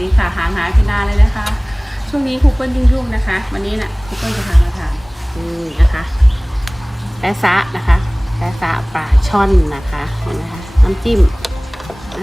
ดีค่ะหางหายไปนานเลยนะคะ ช่วงนี้ครูเปิ้ลยุ่งๆนะคะ วันนี้น่ะครูเปิ้ลจะพามาทานนี่นะคะแปซะนะคะแปซะปลาช่อนนะคะเห็นไหมคะน้ำจิ้ม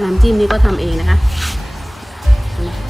น้ำจิ้มนี่ก็ทำเองนะคะเห็นไหมคะ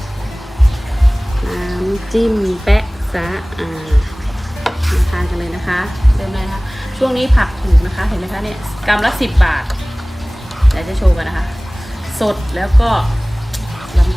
น้ำจิ้มแปะซะอ่ามาทานกันเลยนะคะเริ่มเลยนะคะช่วงนี้ผักถูกนะคะ เห็นไหมคะเนี่ยกรัมละสิบบาทเดี๋ยวจะโชว์กันนะคะ สดแล้วก็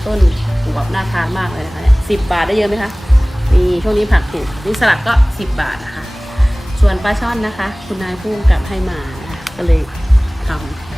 ต้นอวบบน่าทานมากเลยนะคะเนี่ยสิบบาทได้เยอะไหมคะนี่ช่วงนี้ผักถูกนี่สลัดก็สิบบาทนะคะ ส่วนปลาช่อนนะคะ คุณนายผู้กำกับให้มานะคะก็เลยท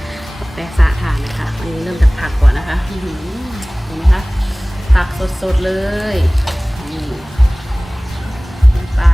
ำแปะสะทานนะคะวันนี้เริ่มจากผักก่อนนะคะเห็นไหมคะผักสดๆเลยนี่ปลา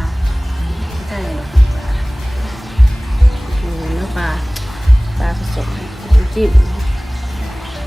ไม่ใช่หรอเนื้อปลาปลาสดๆจิ้ม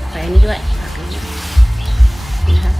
ใส่อันนี้ด้วยผักนี้ นะคะ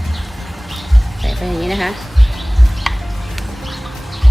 ใส่ไปอย่างนี้นะคะ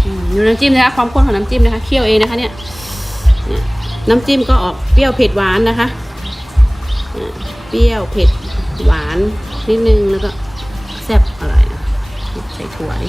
อืมดูน้ำจิ้มนะคะความข้นของน้ำจิ้มนะคะเคี่ยวเองนะคะเนี่ยน้ำจิ้มก็ออกเปรี้ยวเผ็ดหวานนะคะเปรี้ยวเผ็ดหวานนิดนึงแล้วก็แซ่บอร่อยนะใส่ถั่วดิ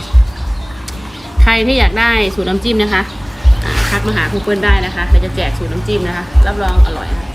ใครที่อยากได้สูตรน้ำจิ้มนะคะทักมาหาครูเปิ้ลได้นะคะเราจะแจกสูตรน้ำจิ้มนะคะ รับรองอร่อยนะคะ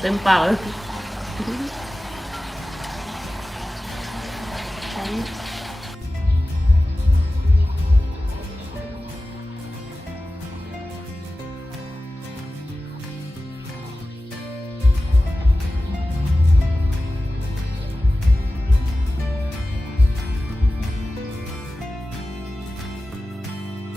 เต็มเปล่ากเลย